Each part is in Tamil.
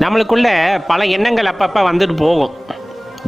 நம்மளுக்குள்ள பல எண்ணங்கள் அப்பப்போ வந்துட்டு போகும்.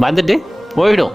வந்துட்டு போயிடும்.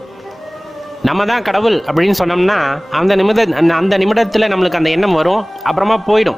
நம்ம தான் கடவுள் அப்படின்னு சொன்னோம்னா அந்த நிமிட அந்த- நிமிடத்தில் நம்மளுக்கு அந்த எண்ணம் வரும் அப்புறமா போயிடும்.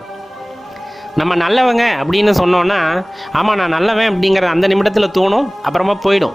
நம்ம நல்லவங்க அப்படின்னு சொன்னோன்னா ஆமாம் நான் நல்லவன் அப்படிங்கிற அந்த நிமிடத்தில் தோணும் அப்புறமா போயிடும்.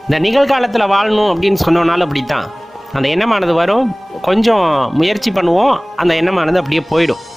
இந்த நிகழ்காலத்தில் வாழணும் அப்படின்னு சொன்னோனாலும் அப்படித்தான். அந்த எண்ணமானது வரும் கொஞ்சம் முயற்சி பண்ணுவோம் அந்த எண்ணமானது அப்படியே போயிடும்.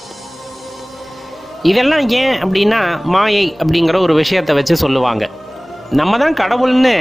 இதெல்லாம் ஏன் அப்படின்னா மாயை அப்படிங்கிற ஒரு விஷயத்தை வச்சு சொல்லுவாங்க. நம்ம தான் கடவுள்னு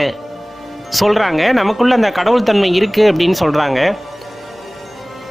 சொல்கிறாங்க நமக்குள்ளே அந்த கடவுள் தன்மை இருக்குது அப்படின்னு சொல்கிறாங்க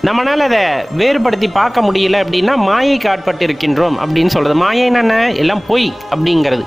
நம்மளால் அதை வேறுபடுத்தி பார்க்க முடியல அப்படின்னா மாயைக்கு ஆட்பட்டு இருக்கின்றோம் அப்படின்னு சொல்கிறது மாயை என்ன எல்லாம் பொய் அப்படிங்கிறது.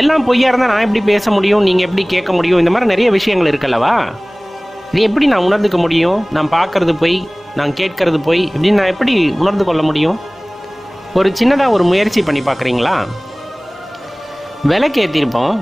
எல்லாம் பொய்யாக இருந்தால் நான் எப்படி பேச முடியும்? நீங்கள் எப்படி கேட்க முடியும்? இந்த மாதிரி நிறைய விஷயங்கள் இருக்குல்லவா? இது எப்படி நான் உணர்ந்துக்க முடியும்? நான் பார்க்குறது பொய் நான் கேட்கறது பொய் இப்படின்னு நான் எப்படி உணர்ந்து கொள்ள முடியும்? ஒரு சின்னதாக ஒரு முயற்சி பண்ணி பார்க்குறீங்களா? விளக்கு ஏற்றிருப்போம்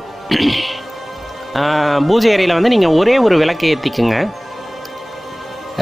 பூஜை அறையில் வந்து நீங்கள் ஒரே ஒரு விளக்கு ஏற்றிக்குங்க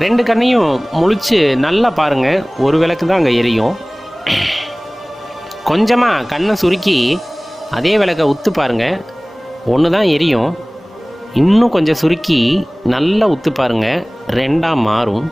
ரெண்டு கண்ணையும் முழிச்சு நல்லா பாருங்கள் ஒரு விளக்கு தான் அங்கே எரியும். கொஞ்சமாக கண்ணை சுருக்கி அதே விளக்கை உத்து பாருங்கள் ஒன்று தான் எரியும். இன்னும் கொஞ்சம் சுருக்கி நல்லா உத்து பாருங்கள் ரெண்டாக மாறும்.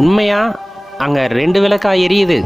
உண்மையாக அங்கே ரெண்டு விளக்கா எரியுது.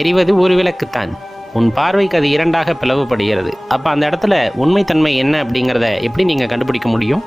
எரிவது ஒரு விளக்குத்தான். உன் பார்வைக்கு அது இரண்டாக பிளவுபடுகிறது. அப்போ அந்த இடத்துல உண்மைத்தன்மை என்ன அப்படிங்கிறத எப்படி நீங்கள் கண்டுபிடிக்க முடியும்?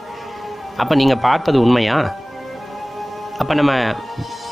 அப்போ நீங்கள் பார்ப்பது உண்மையா? அப்போ நம்ம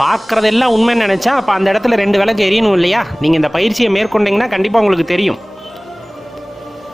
பார்க்குறதெல்லாம் உண்மைன்னு நினச்சா அப்போ அந்த இடத்துல ரெண்டு விளக்கு எரியணும் இல்லையா? நீங்கள் இந்த பயிற்சியை மேற்கொண்டீங்கன்னா கண்டிப்பாக உங்களுக்கு தெரியும்.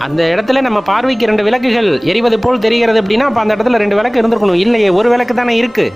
அந்த இடத்துல நம்ம பார்வைக்கு ரெண்டு விளக்குகள் எரிவது போல் தெரிகிறது அப்படின்னா அப்போ அந்த இடத்துல ரெண்டு விளக்கு இருந்திருக்கணும். இல்லையே ஒரு விளக்கு தானே இருக்குது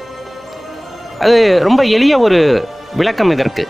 அது ரொம்ப எளிய ஒரு விளக்கம் இதற்கு.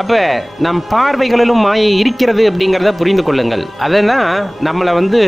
அப்போ நம் பார்வைகளிலும் மாயை இருக்கிறது அப்படிங்கிறத புரிந்து கொள்ளுங்கள். அதுதான் நம்மளை வந்து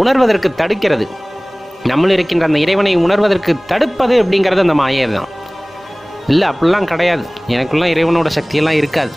உணர்வதற்கு தடுக்கிறது. நம்மள் இருக்கின்ற அந்த இறைவனை உணர்வதற்கு தடுப்பது அப்படிங்கிறது அந்த மாயை தான். இல்லை அப்படிலாம் கிடையாது. எனக்குள்ளே இறைவனோட சக்தியெல்லாம் இருக்காது.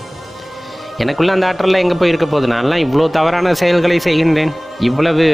எனக்குள்ளே அந்த ஆற்றலில் எங்கே போய் இருக்க போகுது? நான்லாம் இவ்வளோ தவறான செயல்களை செய்கின்றேன். இவ்வளவு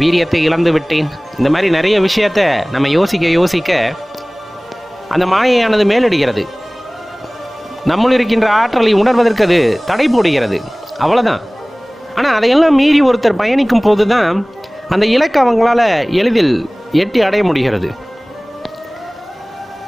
வீரியத்தை இழந்து விட்டேன். இந்த மாதிரி நிறைய விஷயத்த நம்ம யோசிக்க யோசிக்க அந்த மாயையானது மேலடுகிறது. நம்முள் இருக்கின்ற ஆற்றலை உணர்வதற்கு அது தடை போடுகிறது. அவ்வளோதான் ஆனால் அதையெல்லாம் மீறி ஒருத்தர் பயணிக்கும் போது தான் அந்த இலக்கை அவங்களால எளிதில் எட்டி அடைய முடிகிறது.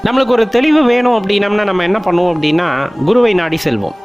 நம்மளுக்கு ஒரு தெளிவு வேணும் அப்படின்னம்னா நம்ம என்ன பண்ணுவோம் அப்படின்னா குருவை நாடி செல்வோம்.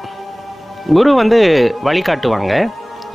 குரு வந்து வழிகாட்டுவாங்க.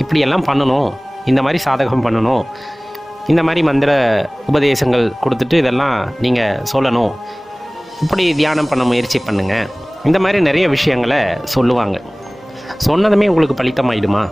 இப்படியெல்லாம் பண்ணணும். இந்த மாதிரி சாதகம் பண்ணணும். இந்த மாதிரி மந்திர உபதேசங்கள் கொடுத்துட்டு இதெல்லாம் நீங்கள் சொல்லணும். இப்படி தியானம் பண்ண முயற்சி பண்ணுங்க. இந்த மாதிரி நிறைய விஷயங்களை சொல்லுவாங்க. சொன்னதுமே உங்களுக்கு பலித்தமாயிடுமா?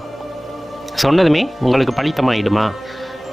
சொன்னதுமே உங்களுக்கு பலித்தமாயிடுமா?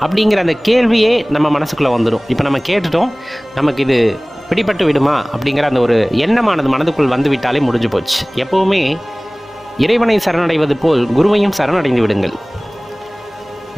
அப்படிங்கிற அந்த கேள்வியே நம்ம மனசுக்குள்ளே வந்துடும் இப்போ நம்ம கேட்டுட்டோம் நமக்கு இது பிடிபட்டு விடுமா? அப்படிங்கிற அந்த ஒரு எண்ணமானது மனதுக்குள் வந்து விட்டாலே முடிஞ்சு போச்சு. எப்போவுமே இறைவனை சரணடைவது போல் குருவையும் சரணடைந்து விடுங்கள்.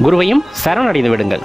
குருவையும் சரணடைந்து விடுங்கள்.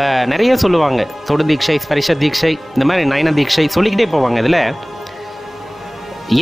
இப்போ நிறைய சொல்லுவாங்க. தொடு தீட்சை ஸ்பரிஷ தீட்சை இந்த மாதிரி நயன தீட்சை சொல்லிக்கிட்டே போவாங்க இதில்.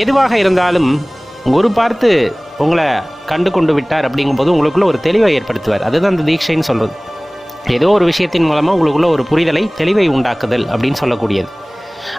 எதுவாக இருந்தாலும் குரு பார்த்து உங்களை கண்டு கொண்டு விட்டார் அப்படிங்கும்போது உங்களுக்குள்ள ஒரு தெளிவை ஏற்படுத்துவார். அதுதான் அந்த தீட்சைன்னு சொல்கிறது ஏதோ ஒரு விஷயத்தின் மூலமாக உங்களுக்குள்ள ஒரு புரிதலை தெளிவை உண்டாக்குதல் அப்படின்னு சொல்லக்கூடியது.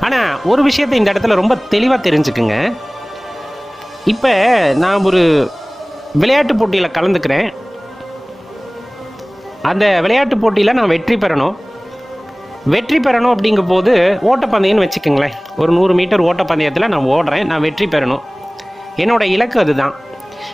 ஆனால் ஒரு விஷயத்தை இந்த இடத்துல ரொம்ப தெளிவாக தெரிஞ்சுக்குங்க. இப்போ நான் ஒரு விளையாட்டு போட்டியில் கலந்துக்கிறேன். அந்த விளையாட்டு போட்டியில் நான் வெற்றி பெறணும். வெற்றி பெறணும் அப்படிங்கும் போது ஓட்டப்பந்தயம்னு வச்சுக்கோங்களேன். ஒரு நூறு மீட்டர் ஓட்டப்பந்தயத்தில் நான் ஓடுறேன் நான் வெற்றி பெறணும். என்னோட இலக்கு அதுதான்.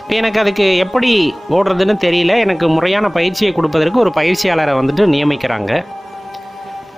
இப்போ எனக்கு அதுக்கு எப்படி ஓடுறதுன்னு தெரியல. எனக்கு முறையான பயிற்சியை கொடுப்பதற்கு ஒரு பயிற்சியாளரை வந்துட்டு நியமிக்கிறாங்க.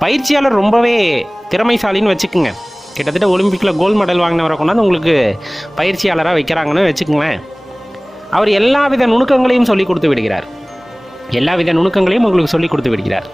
பயிற்சியாளர் ரொம்பவே திறமைசாலின்னு வச்சுக்கோங்க. கிட்டத்தட்ட ஒலிம்பிக்கில் கோல்டு மெடல் வாங்கினவரை கொண்டாந்து உங்களுக்கு பயிற்சியாளராக வைக்கிறாங்கன்னு வச்சுக்கோங்களேன். அவர் எல்லா வித நுணுக்கங்களையும் சொல்லி கொடுத்து விடுகிறார். எல்லா வித நுணுக்கங்களையும் உங்களுக்கு சொல்லி கொடுத்து விடுகிறார்.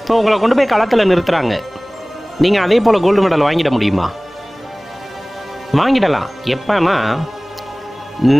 இப்போ உங்களை கொண்டு போய் களத்தில் நிறுத்துகிறாங்க நீங்கள் அதே போல் கோல்டு மெடல் வாங்கிட முடியுமா? வாங்கிடலாம். எப்பன்னா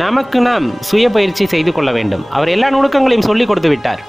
நமக்கு நாம் சுய பயிற்சி செய்து கொள்ள வேண்டும். அவர் எல்லா நுணுக்கங்களையும் சொல்லி கொடுத்து விட்டார்.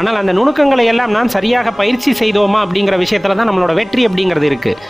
ஆனால் அந்த நுணுக்கங்களை எல்லாம் நாம் சரியாக பயிற்சி செய்தோமா அப்படிங்கிற விஷயத்தில் தான் நம்மளோட வெற்றி அப்படிங்கிறது இருக்குது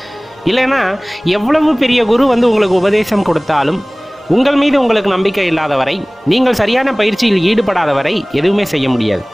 இல்லைன்னா எவ்வளவு பெரிய குரு வந்து உங்களுக்கு உபதேசம் கொடுத்தாலும் உங்கள் மீது உங்களுக்கு நம்பிக்கை இல்லாத வரை நீங்கள் சரியான பயிற்சியில் ஈடுபடாத வரை எதுவுமே செய்ய முடியாது.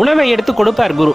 உணவை எடுத்து கொடுப்பார் குரு.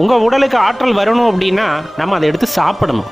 உங்கள் உடலுக்கு ஆற்றல் வரணும் அப்படின்னா நம்ம அதை எடுத்து சாப்பிடணும்.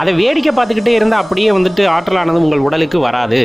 அதை வேடிக்கை பார்த்துக்கிட்டே இருந்தால் அப்படியே வந்துட்டு ஆற்றலானது உங்கள் உடலுக்கு வராது.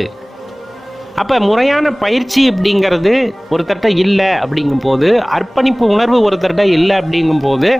அப்போ முறையான பயிற்சி அப்படிங்கிறது ஒருத்தர்கிட்ட இல்லை அப்படிங்கும்போது அர்ப்பணிப்பு உணர்வு ஒருத்தர்கிட்ட இல்லை அப்படிங்கும்போது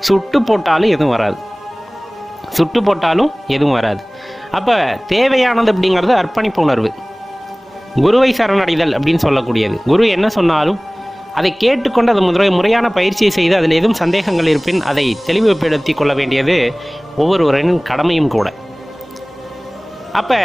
சுட்டு போட்டாலும் எதுவும் வராது. சுட்டு போட்டாலும் எதுவும் வராது. அப்போ தேவையானது அப்படிங்கிறது அர்ப்பணிப்பு உணர்வு. குருவை சரணடைதல் அப்படின்னு சொல்லக்கூடியது. குரு என்ன சொன்னாலும் அதை கேட்டுக்கொண்டு அது முறை முறையான பயிற்சியை செய்து அதில் எதுவும் சந்தேகங்கள் இருப்பின் அதை தெளிவுபடுத்தி கொள்ள வேண்டியது ஒவ்வொருவரின் கடமையும் கூட. அப்போ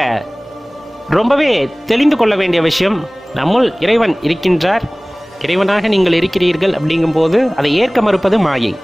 ரொம்பவே தெளிந்து கொள்ள வேண்டிய விஷயம் நம்முள் இறைவன் இருக்கின்றார் இறைவனாக நீங்கள் இருக்கிறீர்கள் அப்படிங்கும்போது அதை ஏற்க மறுப்பது மாயை.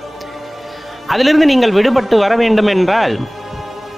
அதிலிருந்து நீங்கள் விடுபட்டு வர வேண்டும் என்றால்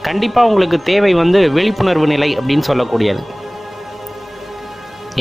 கண்டிப்பாக உங்களுக்கு தேவை வந்து விழிப்புணர்வு நிலை அப்படின்னு சொல்லக்கூடியது.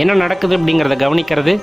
என்ன நடக்குது அப்படிங்கிறத கவனிக்கிறது.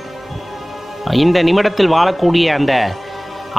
இந்த நிமிடத்தில் வாழக்கூடிய அந்த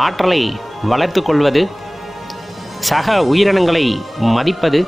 ஆற்றலை வளர்த்து கொள்வது சக உயிரினங்களை மதிப்பது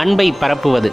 அன்பை பரப்புவது.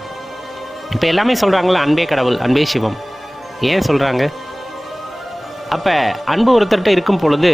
இப்போ எல்லாமே சொல்கிறாங்களா அன்பே கடவுள் அன்பே சிவம். ஏன் சொல்கிறாங்க அப்போ அன்பு ஒருத்தர்கிட்ட இருக்கும் பொழுது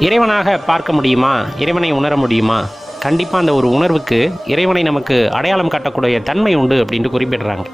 இறைவனாக பார்க்க முடியுமா? இறைவனை உணர முடியுமா? கண்டிப்பாக அந்த ஒரு உணர்வுக்கு இறைவனை நமக்கு அடையாளம் காட்டக்கூடிய தன்மை உண்டு அப்படின்ட்டு குறிப்பிடுறாங்க.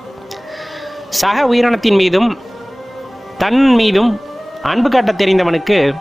சக உயிரினத்தின் மீதும் தன் மீதும் அன்பு காட்ட தெரிந்தவனுக்கு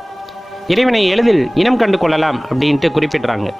இறைவனை எளிதில் இனம் கண்டு கொள்ளலாம் அப்படின்ட்டு குறிப்பிடுறாங்க.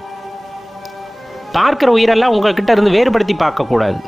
பார்க்குற உயிரெல்லாம் உங்கள்கிட்ட இருந்து வேறுபடுத்தி பார்க்கக்கூடாது.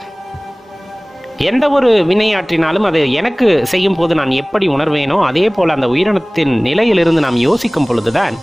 எந்த ஒரு வினையாற்றினாலும் அது எனக்கு செய்யும் போது நான் எப்படி உணர்வேனோ அதே போல் அந்த உயிரினத்தின் நிலையிலிருந்து நாம் யோசிக்கும் பொழுதுதான்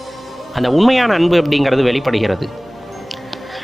அந்த உண்மையான அன்பு அப்படிங்கிறது வெளிப்படுகிறது.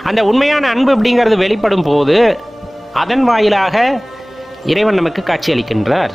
அந்த உண்மையான அன்பு அப்படிங்கிறது வெளிப்படும் போது அதன் வாயிலாக இறைவன் நமக்கு காட்சி அளிக்கின்றார்.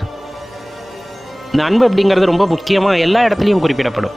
இந்த அன்பு அப்படிங்கிறது ரொம்ப முக்கியமாக எல்லா இடத்துலையும் குறிப்பிடப்படும்.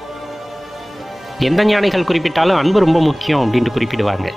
எந்த ஞானிகள் குறிப்பிட்டாலும் அன்பு ரொம்ப முக்கியம் அப்படின்ட்டு குறிப்பிடுவாங்க.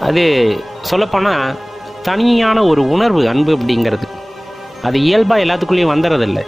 அது சொல்லப்போனால் தனியான ஒரு உணர்வு அன்பு அப்படிங்கிறது. அது இயல்பாக எல்லாத்துக்குள்ளேயும் வந்துடுறதில்ல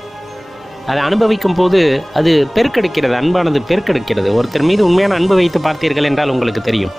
அதை அனுபவிக்கும் போது அது பெருக்கெடுக்கிறது அன்பானது பெருக்கெடுக்கிறது. ஒருத்தர் மீது உண்மையான அன்பு வைத்து பார்த்தீர்கள் என்றால் உங்களுக்கு தெரியும்.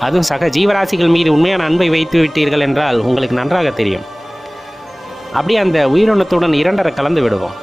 அதுவும் சக ஜீவராசிகள் மீது உண்மையான அன்பை வைத்து விட்டீர்கள் என்றால் உங்களுக்கு நன்றாக தெரியும். அப்படியே அந்த உயிரினத்துடன் இரண்டரை கலந்து விடுவோம்.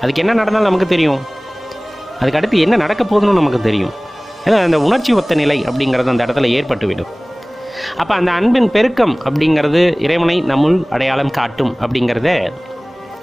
அதுக்கு என்ன நடந்தாலும் நமக்கு தெரியும். அதுக்கு அடுத்து என்ன நடக்க போகுதுன்னு நமக்கு தெரியும். ஏன்னா அந்த உணர்ச்சி ஒத்த நிலை அப்படிங்கிறது அந்த இடத்துல ஏற்பட்டுவிடும். அப்போ அந்த அன்பின் பெருக்கம் அப்படிங்கிறது இறைவனை நம்முள் அடையாளம் காட்டும் அப்படிங்கிறத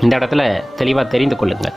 இந்த இடத்துல தெளிவாக தெரிந்து கொள்ளுங்கள்.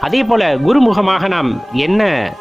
அதே போல் குருமுகமாக நாம் என்ன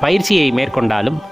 பயிற்சியை மேற்கொண்டாலும்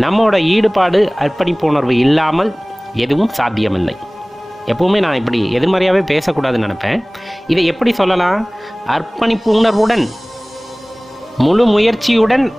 நம்மோட ஈடுபாடு அர்ப்பணிப்பு உணர்வு இல்லாமல் எதுவும் சாத்தியமில்லை. எப்பவுமே நான் இப்படி எதிர்மறையாகவே பேசக்கூடாதுன்னு நினைப்பேன். இதை எப்படி சொல்லலாம்? அர்ப்பணிப்பு உணர்வுடன் முழு முயற்சியுடன்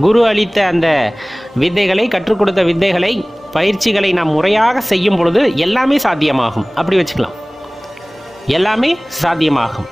குரு அளித்த அந்த வித்தைகளை கற்றுக் கொடுத்த வித்தைகளை பயிற்சிகளை நாம் முறையாக செய்யும் பொழுது எல்லாமே சாத்தியமாகும். அப்படி வச்சுக்கலாம். எல்லாமே சாத்தியமாகும்.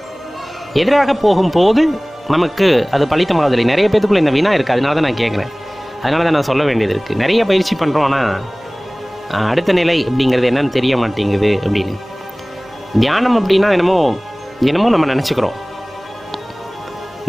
எதிராக போகும்போது நமக்கு அது பழித்தமாவதில்லை நிறைய பேத்துக்குள்ள இந்த வினா இருக்குது அதனால தான் நான் கேட்குறேன். அதனால தான் நான் சொல்ல வேண்டியது இருக்குது நிறைய பயிற்சி பண்ணுறோம் ஆனால் அடுத்த நிலை அப்படிங்கிறது என்னன்னு தெரிய மாட்டேங்குது அப்படின்னு. தியானம் அப்படின்னா என்னமோ என்னமோ நம்ம நினச்சிக்கிறோம்.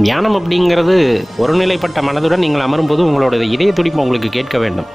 தியானம் அப்படிங்கிறது ஒருநிலைப்பட்ட மனதுடன் நீங்கள் அமரும்போது உங்களோட இதய துடிப்பு உங்களுக்கு கேட்க வேண்டும்.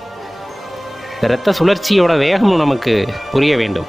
இந்த இரத்த சுழற்சியோட வேகமும் நமக்கு புரிய வேண்டும்.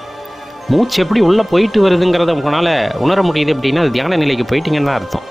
மூச்சு எப்படி உள்ளே போயிட்டு வருதுங்கிறத உங்களால் உணர முடியுது அப்படின்னா அது தியான நிலைக்கு போயிட்டீங்கன்னு தான் அர்த்தம்.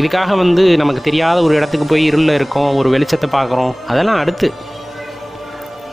இதுக்காக வந்து நமக்கு தெரியாத ஒரு இடத்துக்கு போய் இருளில் இருக்கோம் ஒரு வெளிச்சத்தை பார்க்குறோம். அதெல்லாம் அடுத்து.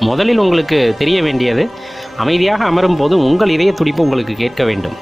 முதலில் உங்களுக்கு தெரிய வேண்டியது அமைதியாக அமரும் போது உங்கள் இதய துடிப்பு உங்களுக்கு கேட்க வேண்டும்.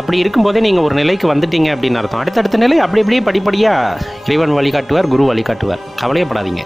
அப்படி இருக்கும்போதே நீங்கள் ஒரு நிலைக்கு வந்துட்டீங்க அப்படின்னு அர்த்தம். அடுத்தடுத்த நிலை அப்படி அப்படியே படிப்படியாக இறைவன் வழிகாட்டுவார் குரு வழிகாட்டுவார். கவலையப்படாதீங்க.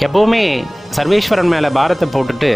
எப்போவுமே சர்வேஸ்வரன் மேலே பாரத்தை போட்டுட்டு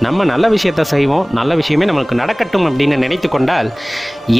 நம்ம நல்ல விஷயத்த செய்வோம் நல்ல விஷயமே நம்மளுக்கு நடக்கட்டும் அப்படின்னு நினைத்து கொண்டால்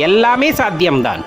எல்லாமே சாத்தியம்தான்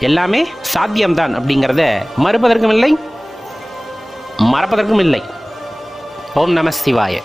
எல்லாமே சாத்தியம்தான் அப்படிங்கிறத மறுப்பதற்கும் இல்லை மறப்பதற்கும் இல்லை ஓம் நம சிவாய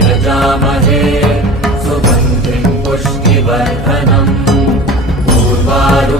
யஜாமகே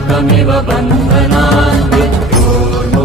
मिव बन्धना मृत्यो